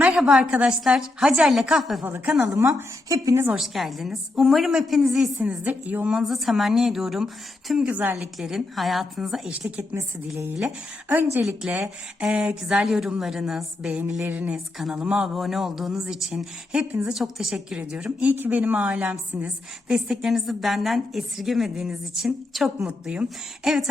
Merhaba arkadaşlar. Hacer'le Kahve Falı kanalıma hepiniz hoş geldiniz. Umarım hepiniz iyisinizdir. İyi olmanızı temenni ediyorum. Tüm güzelliklerin hayatınıza eşlik etmesi dileğiyle. Öncelikle e, güzel yorumlarınız, beğenileriniz, kanalıma abone olduğunuz için hepinize çok teşekkür ediyorum. İyi ki benim ailemsiniz. Desteklerinizi benden esirgemediğiniz için çok mutluyum. Evet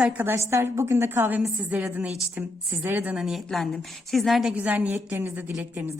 arkadaşlar bugün de kahvemi sizler adına içtim. Sizler adına niyetlendim. Sizler de güzel niyetlerinizde,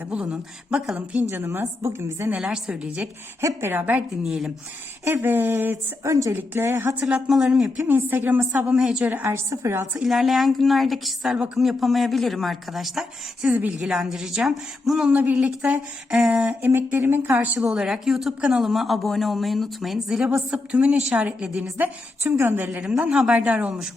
dileklerinizde bulunun. Bakalım fincanımız bugün bize neler söyleyecek. Hep beraber dinleyelim. Evet, öncelikle hatırlatmalarımı yapayım. Instagram hesabım hcr06. İlerleyen günlerde kişisel bakım yapamayabilirim arkadaşlar. Sizi bilgilendireceğim. Bununla birlikte e, emeklerimin karşılığı olarak YouTube kanalıma abone olmayı unutmayın. Zile basıp tümünü işaretlediğinizde tüm gönderilerimden haberdar olmuş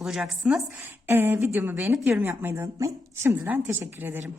olacaksınız. E, videomu beğenip yorum yapmayı da unutmayın. Şimdiden teşekkür ederim.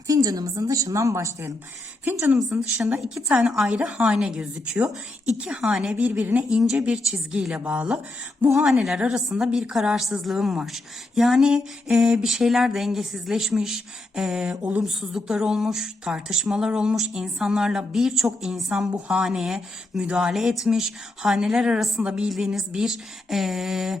Fincanımızın dışından başlayalım. Fincanımızın dışında iki tane ayrı hane gözüküyor. İki hane birbirine ince bir çizgiyle bağlı. Bu haneler arasında bir kararsızlığım var. Yani e, bir şeyler dengesizleşmiş, e, olumsuzluklar olmuş, tartışmalar olmuş. İnsanlarla birçok insan bu haneye müdahale etmiş. Haneler arasında bildiğiniz bir... E,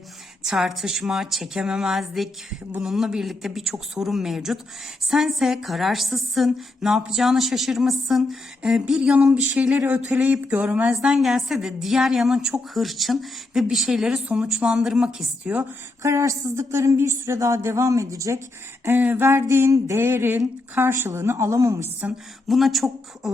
tartışma, çekememezlik, bununla birlikte birçok sorun mevcut. Sense kararsızsın, ne yapacağını şaşırmışsın. Ee, bir yanın bir şeyleri öteleyip görmezden gelse de diğer yanın çok hırçın ve bir şeyleri sonuçlandırmak istiyor. Kararsızlıkların bir süre daha devam edecek. Ee, verdiğin değerin karşılığını alamamışsın. Buna çok e,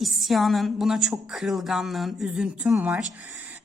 isyanın, buna çok kırılganlığın, üzüntün var.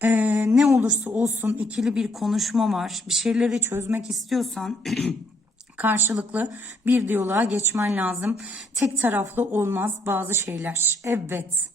Ee, ne olursa olsun ikili bir konuşma var. Bir şeyleri çözmek istiyorsan karşılıklı bir diyaloğa geçmen lazım. Tek taraflı olmaz bazı şeyler. Evet.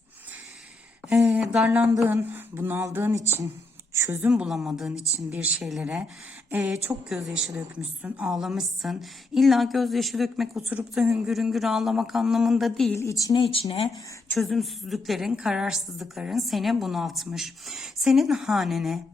Ee, darlandığın, bunaldığın için, çözüm bulamadığın için bir şeylere e, çok gözyaşı dökmüşsün, ağlamışsın. İlla gözyaşı dökmek oturup da hüngür hüngür ağlamak anlamında değil. İçine içine çözümsüzlüklerin, kararsızlıkların seni bunaltmış. Senin hanene,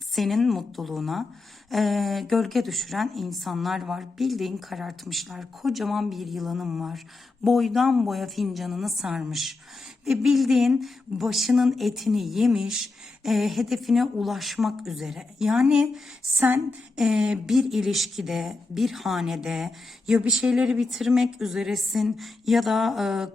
senin mutluluğuna e, gölge düşüren insanlar var. Bildiğin karartmışlar. Kocaman bir yılanım var. Boydan boya fincanını sarmış. Ve bildiğin başının etini yemiş, e, hedefine ulaşmak üzere. Yani sen e, bir ilişkide, bir hanede ya bir şeyleri bitirmek üzeresin ya da e,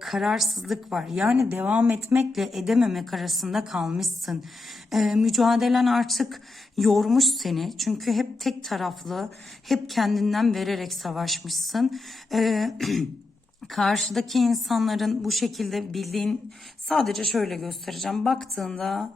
kararsızlık var. Yani devam etmekle edememek arasında kalmışsın. E, mücadelen artık yormuş seni. Çünkü hep tek taraflı, hep kendinden vererek savaşmışsın. E, karşıdaki insanların bu şekilde bildiğin sadece şöyle göstereceğim. Baktığında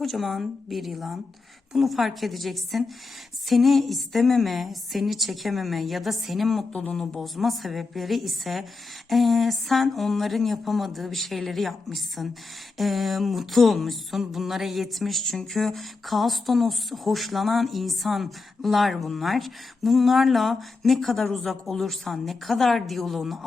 kocaman bir yılan. Bunu fark edeceksin. Seni istememe, seni çekememe ya da senin mutluluğunu bozma sebepleri ise e, sen onların yapamadığı bir şeyleri yapmışsın. E, mutlu olmuşsun. Bunlara yetmiş çünkü kaostan hoşlanan insanlar bunlar. Bunlarla ne kadar uzak olursan, ne kadar diyaloğunu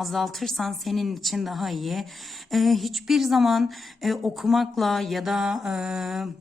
azaltırsan senin için daha iyi. E, hiçbir zaman e, okumakla ya da e,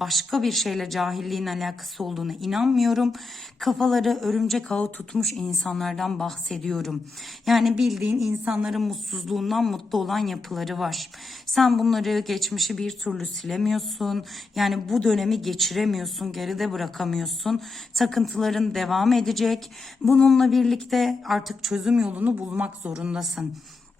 başka bir şeyle cahilliğin alakası olduğuna inanmıyorum. Kafaları örümcek ağı tutmuş insanlardan bahsediyorum. Yani bildiğin insanların mutsuzluğundan mutlu olan yapıları var. Sen bunları geçmişi bir türlü silemiyorsun. Yani bu dönemi geçiremiyorsun, geride bırakamıyorsun. Takıntıların devam edecek. Bununla birlikte artık çözüm yolunu bulmak zorundasın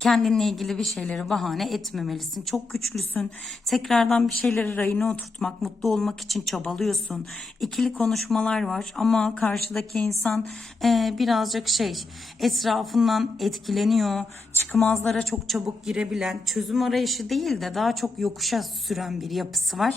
kendinle ilgili bir şeyleri bahane etmemelisin. Çok güçlüsün. Tekrardan bir şeyleri rayına oturtmak, mutlu olmak için çabalıyorsun. İkili konuşmalar var ama karşıdaki insan e, birazcık şey etrafından etkileniyor. Çıkmazlara çok çabuk girebilen, çözüm arayışı değil de daha çok yokuşa süren bir yapısı var.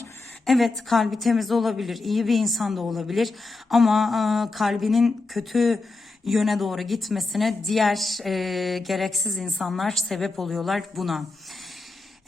Evet kalbi temiz olabilir, iyi bir insan da olabilir ama e, kalbinin kötü yöne doğru gitmesine diğer e, gereksiz insanlar sebep oluyorlar buna.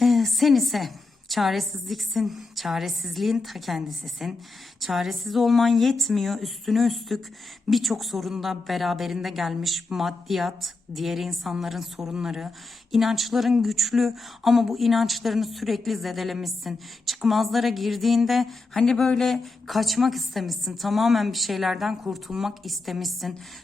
E, sen ise çaresizliksin, çaresizliğin ta kendisisin. Çaresiz olman yetmiyor, üstüne üstlük birçok sorunda beraberinde gelmiş maddiyat, diğer insanların sorunları, inançların güçlü ama bu inançlarını sürekli zedelemişsin. Çıkmazlara girdiğinde hani böyle kaçmak istemişsin, tamamen bir şeylerden kurtulmak istemişsin.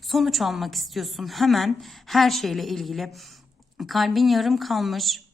Sonuç almak istiyorsun hemen her şeyle ilgili Kalbin yarım kalmış.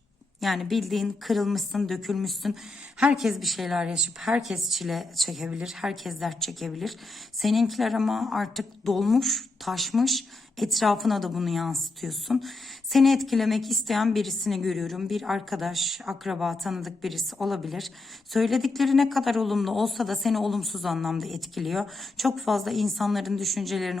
Yani bildiğin kırılmışsın, dökülmüşsün. Herkes bir şeyler yaşayıp herkes çile çekebilir, herkes dert çekebilir. Seninkiler ama artık dolmuş, taşmış. Etrafına da bunu yansıtıyorsun. Seni etkilemek isteyen birisini görüyorum. Bir arkadaş, akraba, tanıdık birisi olabilir. Söyledikleri ne kadar olumlu olsa da seni olumsuz anlamda etkiliyor. Çok fazla insanların düşüncelerini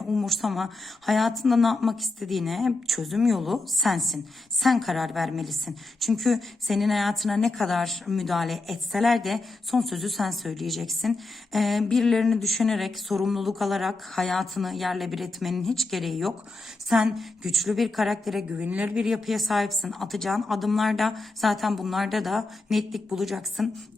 umursama. Hayatında ne yapmak istediğine çözüm yolu sensin. Sen karar vermelisin. Çünkü senin hayatına ne kadar müdahale etseler de son sözü sen söyleyeceksin. Ee, birilerini düşünerek, sorumluluk alarak hayatını yerle bir etmenin hiç gereği yok. Sen güçlü bir karaktere, güvenilir bir yapıya sahipsin. Atacağın adımlarda zaten bunlarda da netlik bulacaksın.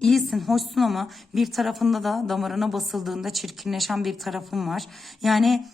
İyisin, hoşsun ama bir tarafında da damarına basıldığında çirkinleşen bir tarafın var. Yani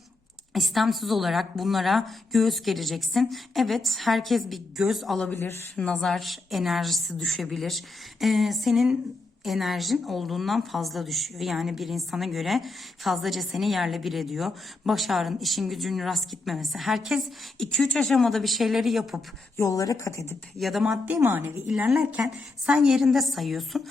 İstemsiz olarak bunlara göğüs gereceksin. Evet herkes bir göz alabilir. Nazar enerjisi düşebilir. Ee, senin enerjin olduğundan fazla düşüyor. Yani bir insana göre fazlaca seni yerle bir ediyor. Baş ağrın, işin gücünün rast gitmemesi. Herkes 2-3 aşamada bir şeyleri yapıp yollara kat edip ya da maddi manevi ilerlerken sen yerinde sayıyorsun.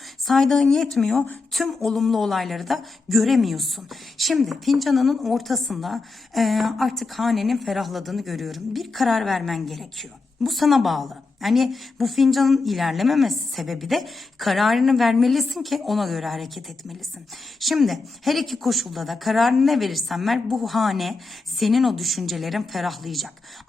Saydığın yetmiyor. Tüm olumlu olayları da göremiyorsun. Şimdi fincanının ortasında e, artık hanenin ferahladığını görüyorum. Bir karar vermen gerekiyor. Bu sana bağlı. Yani bu fincanın ilerlememesi sebebi de kararını vermelisin ki ona göre hareket etmelisin. Şimdi her iki koşulda da kararını ne verirsen ver bu hane senin o düşüncelerin ferahlayacak.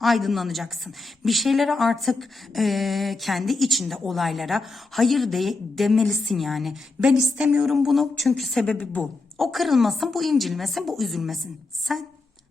Aydınlanacaksın. Bir şeylere artık e, kendi içinde olaylara hayır de, demelisin yani. Ben istemiyorum bunu çünkü sebebi bu. O kırılmasın, bu incilmesin, bu üzülmesin. Sen,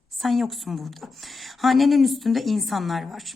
sen yoksun burada. Hanenin üstünde insanlar var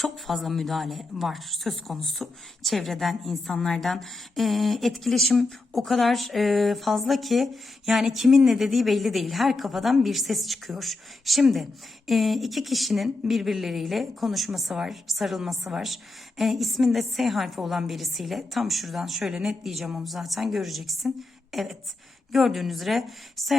çok fazla müdahale var söz konusu çevreden insanlardan. E, etkileşim o kadar e, fazla ki yani kimin ne dediği belli değil. Her kafadan bir ses çıkıyor. Şimdi e, iki kişinin birbirleriyle konuşması var sarılması var. E, isminde S harfi olan birisiyle tam şuradan şöyle netleyeceğim onu zaten göreceksin. Evet Gördüğünüz üzere S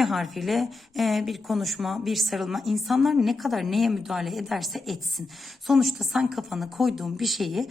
harfiyle e, bir konuşma, bir sarılma. İnsanlar ne kadar neye müdahale ederse etsin. Sonuçta sen kafana koyduğun bir şeyi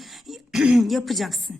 yapacaksın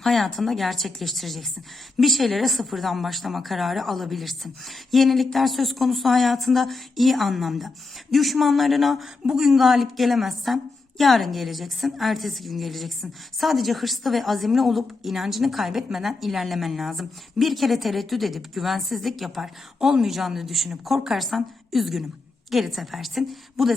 hayatında gerçekleştireceksin. Bir şeylere sıfırdan başlama kararı alabilirsin. Yenilikler söz konusu hayatında iyi anlamda. Düşmanlarına bugün galip gelemezsen Yarın geleceksin, ertesi gün geleceksin. Sadece hırslı ve azimli olup inancını kaybetmeden ilerlemen lazım. Bir kere tereddüt edip güvensizlik yapar, olmayacağını düşünüp korkarsan üzgünüm. Geri tefersin. Bu da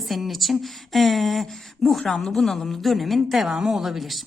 senin için ee, buhranlı, bunalımlı dönemin devamı olabilir.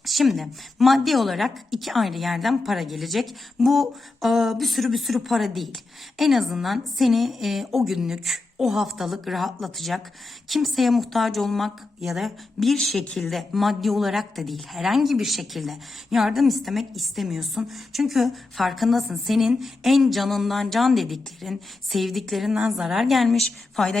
Şimdi maddi olarak iki ayrı yerden para gelecek. Bu e, bir sürü bir sürü para değil. En azından seni e, o günlük, o haftalık rahatlatacak. Kimseye muhtaç olmak ya da bir şekilde maddi olarak da değil herhangi bir şekilde yardım istemek istemiyorsun. Çünkü farkındasın senin en canından can dediklerin, sevdiklerinden zarar gelmiş, fayda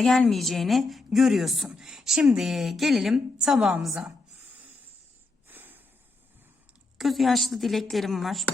gelmeyeceğini görüyorsun. Şimdi gelelim tabağımıza. Gözü yaşlı dileklerim var.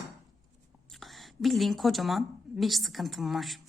Bildiğin kocaman bir sıkıntım var.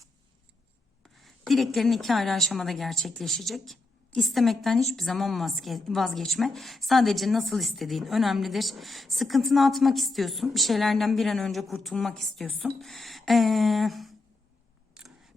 Dileklerin iki ayrı aşamada gerçekleşecek. İstemekten hiçbir zaman vazgeçme. Sadece nasıl istediğin önemlidir. Sıkıntını atmak istiyorsun. Bir şeylerden bir an önce kurtulmak istiyorsun. Ee,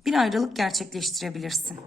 bir ayrılık gerçekleştirebilirsin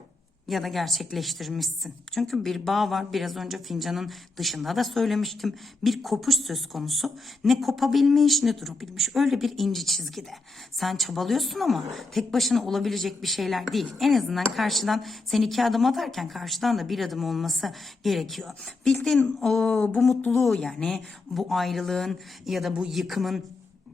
ya da gerçekleştirmişsin. Çünkü bir bağ var biraz önce fincanın dışında da söylemiştim. Bir kopuş söz konusu. Ne kopabilmiş ne durabilmiş. Öyle bir inci çizgide. Sen çabalıyorsun ama tek başına olabilecek bir şeyler değil. En azından karşıdan sen iki adım atarken karşıdan da bir adım olması gerekiyor. Bildiğin o, bu mutluluğu yani bu ayrılığın ya da bu yıkımın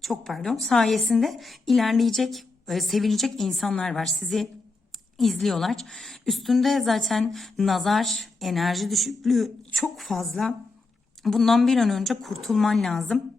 çok pardon sayesinde ilerleyecek, e, sevinecek insanlar var. Sizi izliyorlar. Üstünde zaten nazar, enerji düşüklüğü çok fazla. Bundan bir an önce kurtulman lazım.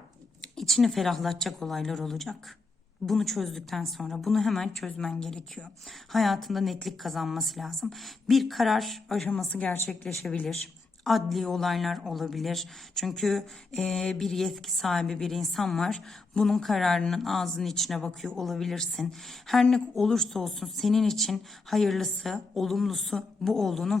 İçini ferahlatacak olaylar olacak. Bunu çözdükten sonra bunu hemen çözmen gerekiyor. Hayatında netlik kazanması lazım. Bir karar aşaması gerçekleşebilir adli olaylar olabilir. Çünkü e, bir yetki sahibi bir insan var. Bunun kararının ağzının içine bakıyor olabilirsin. Her ne olursa olsun senin için hayırlısı, olumlusu bu olduğunun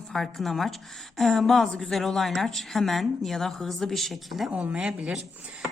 farkına var. E, bazı güzel olaylar hemen ya da hızlı bir şekilde olmayabilir.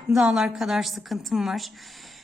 Dağlar kadar sıkıntım var.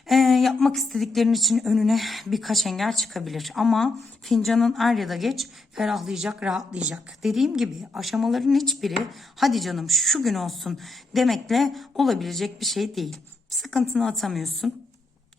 E, yapmak istediklerin için önüne birkaç engel çıkabilir. Ama fincanın er ya da geç ferahlayacak, rahatlayacak. Dediğim gibi aşamaların hiçbiri hadi canım şu gün olsun demekle olabilecek bir şey değil. Sıkıntını atamıyorsun.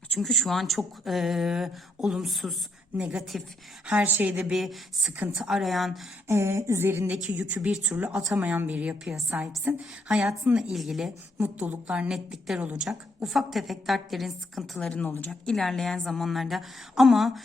Çünkü şu an çok e, olumsuz, negatif, her şeyde bir sıkıntı arayan, e, üzerindeki yükü bir türlü atamayan bir yapıya sahipsin. Hayatınla ilgili mutluluklar, netlikler olacak. Ufak tefek dertlerin, sıkıntıların olacak ilerleyen zamanlarda. Ama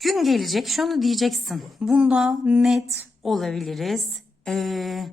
gün gelecek şunu diyeceksin. Bunda net olabiliriz. Eee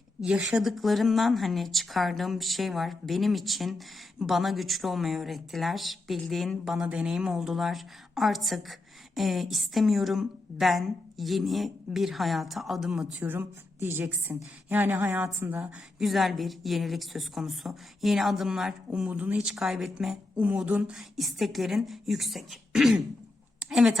yaşadıklarımdan hani çıkardığım bir şey var. Benim için bana güçlü olmayı öğrettiler. Bildiğin bana deneyim oldular. Artık e, istemiyorum ben yeni bir hayata adım atıyorum diyeceksin. Yani hayatında güzel bir yenilik söz konusu. Yeni adımlar, umudunu hiç kaybetme. Umudun, isteklerin yüksek. Evet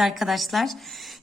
arkadaşlar.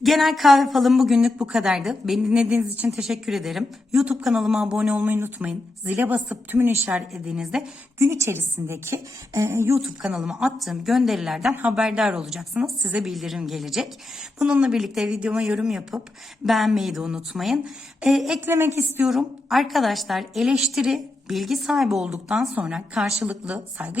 Genel kahve falım bugünlük bu kadardı. Beni dinlediğiniz için teşekkür ederim. YouTube kanalıma abone olmayı unutmayın. Zile basıp tümünü işaretlediğinizde gün içerisindeki e, YouTube kanalıma attığım gönderilerden haberdar olacaksınız. Size bildirim gelecek. Bununla birlikte videoma yorum yapıp beğenmeyi de unutmayın. E, eklemek istiyorum. Arkadaşlar eleştiri bilgi sahibi olduktan sonra karşılıklı saygı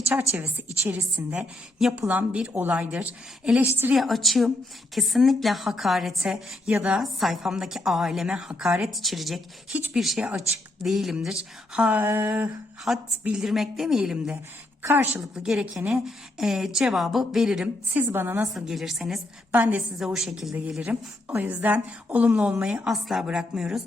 çerçevesi içerisinde yapılan bir olaydır. Eleştiriye açığım. Kesinlikle hakarete ya da sayfamdaki aileme hakaret içerecek hiçbir şeye açık değilimdir. Ha, hat bildirmek demeyelim de karşılıklı gerekeni e, cevabı veririm. Siz bana nasıl gelirseniz ben de size o şekilde gelirim. O yüzden olumlu olmayı asla bırakmıyoruz.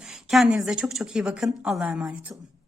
Kendinize çok çok iyi bakın. Allah'a emanet olun.